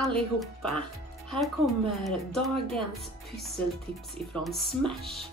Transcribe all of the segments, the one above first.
allihopa! Här kommer dagens pysseltips ifrån Smash.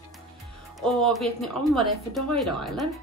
Och vet ni om vad det är för dag idag eller?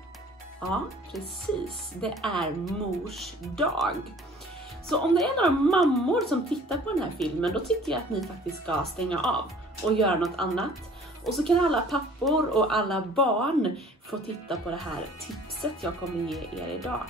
Ja, precis. Det är mors dag. Så om det är några mammor som tittar på den här filmen, då tycker jag att ni faktiskt ska stänga av och göra något annat. Och så kan alla pappor och alla barn få titta på det här tipset jag kommer ge er idag.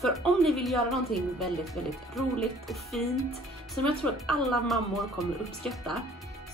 För om ni vill göra någonting väldigt, väldigt roligt och fint som jag tror att alla mammor kommer uppskatta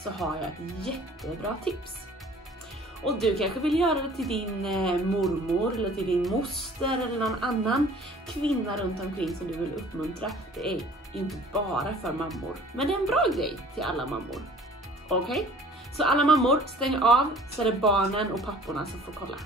så har jag ett jättebra tips. Och du kanske vill göra det till din eh, mormor eller till din moster eller någon annan kvinna runt omkring som du vill uppmuntra. Det är inte bara för mammor, men det är en bra grej till alla mammor. Okej? Okay? Så alla mammor, stäng av så är det barnen och papporna som får kolla.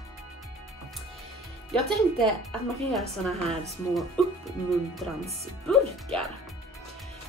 Jag tänkte att man kan göra såna här små uppmuntransburkar.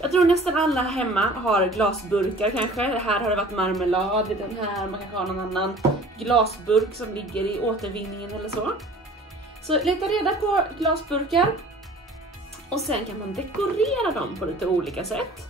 Jag tror nästan alla hemma har glasburkar kanske. Här har det varit marmelad i den här, man kanske har någon annan glasburk som ligger i återvinningen eller så. Så leta reda på glasburkar och sen kan man dekorera dem på lite olika sätt.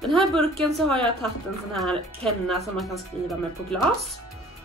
Den här burken så har jag tagit en sån här penna som man kan skriva med på glas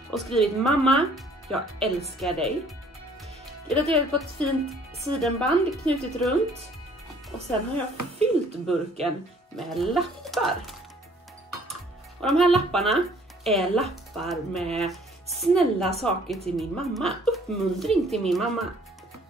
och skrivit mamma, jag älskar dig. Letat på ett fint sidenband knutit runt och sen har jag fyllt burken med lappar. Och de här lapparna är lappar med snälla saker till min mamma, uppmuntring till min mamma.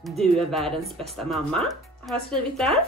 Du är världens bästa mamma, har jag skrivit där.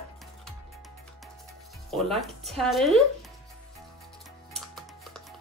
Och lagt här i.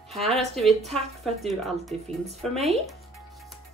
Här har jag skrivit tack för att du alltid finns för mig.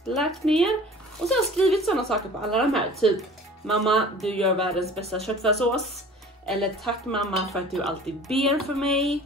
Lagt ner. Och så har jag skrivit sådana saker på alla de här, typ Mamma, du gör världens bästa köttfärssås. Eller tack mamma för att du alltid ber för mig.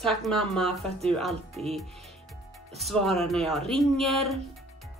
Tack mamma för att du alltid svarar när jag ringer.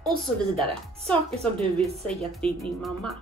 Och så vidare. Saker som du vill säga till din mamma.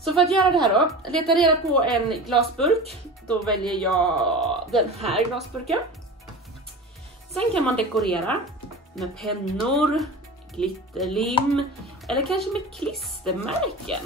Så för att göra det här då, leta reda på en glasburk. Då väljer jag den här glasburken. Sen kan man dekorera med pennor, glitterlim eller kanske med klistermärken.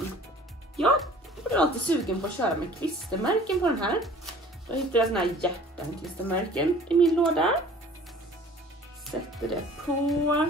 Jag är alltid sugen på att köra med klistermärken på den här. Då hittade jag såna här hjärtan klistermärken i min låda. Sätter det på.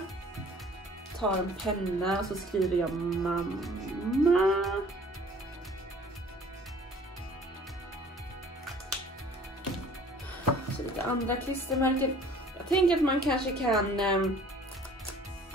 Tar en penna och så skriver jag mamma. Så lite andra klistermärken. Jag tänker att man kanske kan eh,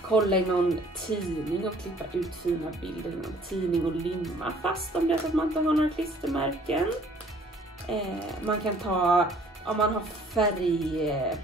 kolla i någon tidning och klippa ut fina bilder i någon tidning och limma fast om det är så att man inte har några klistermärken. Eh, man kan ta, om man har färg, eh,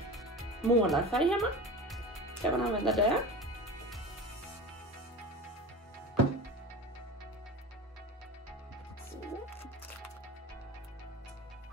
målarfärg hemma, kan man använda det.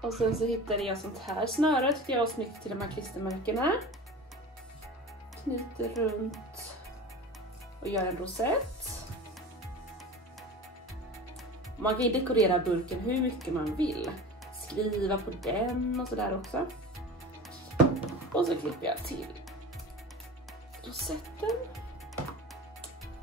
Och sen så hittade jag sånt här snöre, tyckte jag var snyggt till de här klistermärkena. Knyter runt och gör en rosett. Man kan ju dekorera burken hur mycket man vill. Skriva på den och sådär också. Och så klipper jag till rosetten.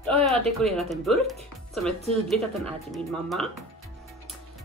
Då har jag dekorerat en burk som är tydligt att den är till min mamma.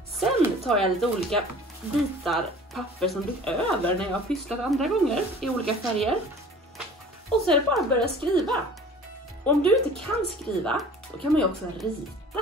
Sen tar jag lite olika bitar papper som blir över när jag har pysslat andra gånger i olika färger. Och så är det bara att börja skriva. Om du inte kan skriva, då kan man ju också rita.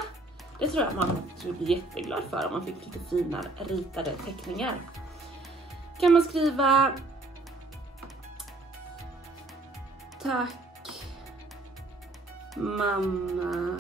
Det tror jag man skulle bli jätteglad för om man fick lite fina ritade teckningar. Kan man skriva Tack mamma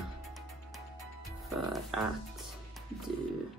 för att du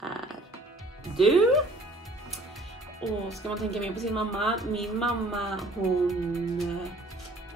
är du. Och ska man tänka mer på sin mamma, min mamma hon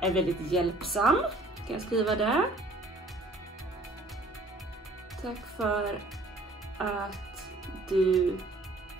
är väldigt hjälpsam. Kan jag skriva det. Tack för att du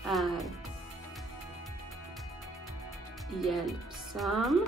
är hjälpsam.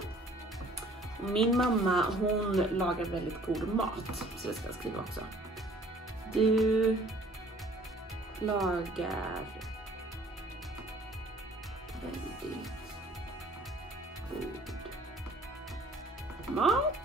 Min mamma hon lagar väldigt god mat, så det ska jag skriva också. Du lagar väldigt mat.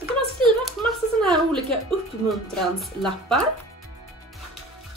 Så kan man skriva massa sådana här olika uppmuntranslappar.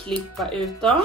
Klippa ut dem.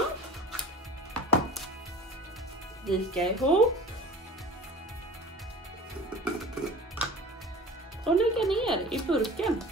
vika ihop. Och lägga ner i burken.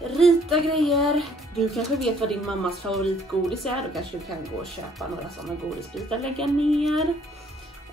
Rita grejer. Du kanske vet vad din mammas favoritgodis är. Då kanske du kan gå och köpa några sådana godisbitar, lägga ner.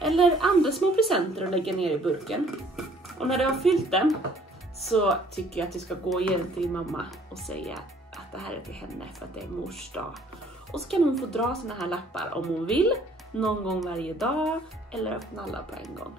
Eller andra små presenter att lägga ner i burken. Och när du har fyllt den så tycker jag att du ska gå igen till din mamma och säga att det här är till henne för att det är mors dag. Och så kan hon få dra såna här lappar om hon vill, någon gång varje dag eller öppna alla på en gång.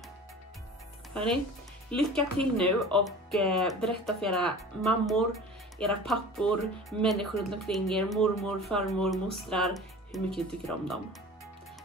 Hörni, lycka till nu och eh, berätta för era mammor, era pappor, människor runt omkring er, mormor, farmor, mostrar, hur mycket ni tycker om dem.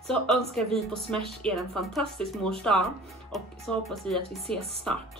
Så önskar vi på Smash er en fantastisk morsdag och så hoppas vi att vi ses snart.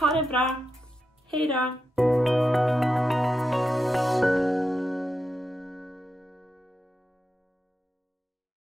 Ha det bra! Hejdå!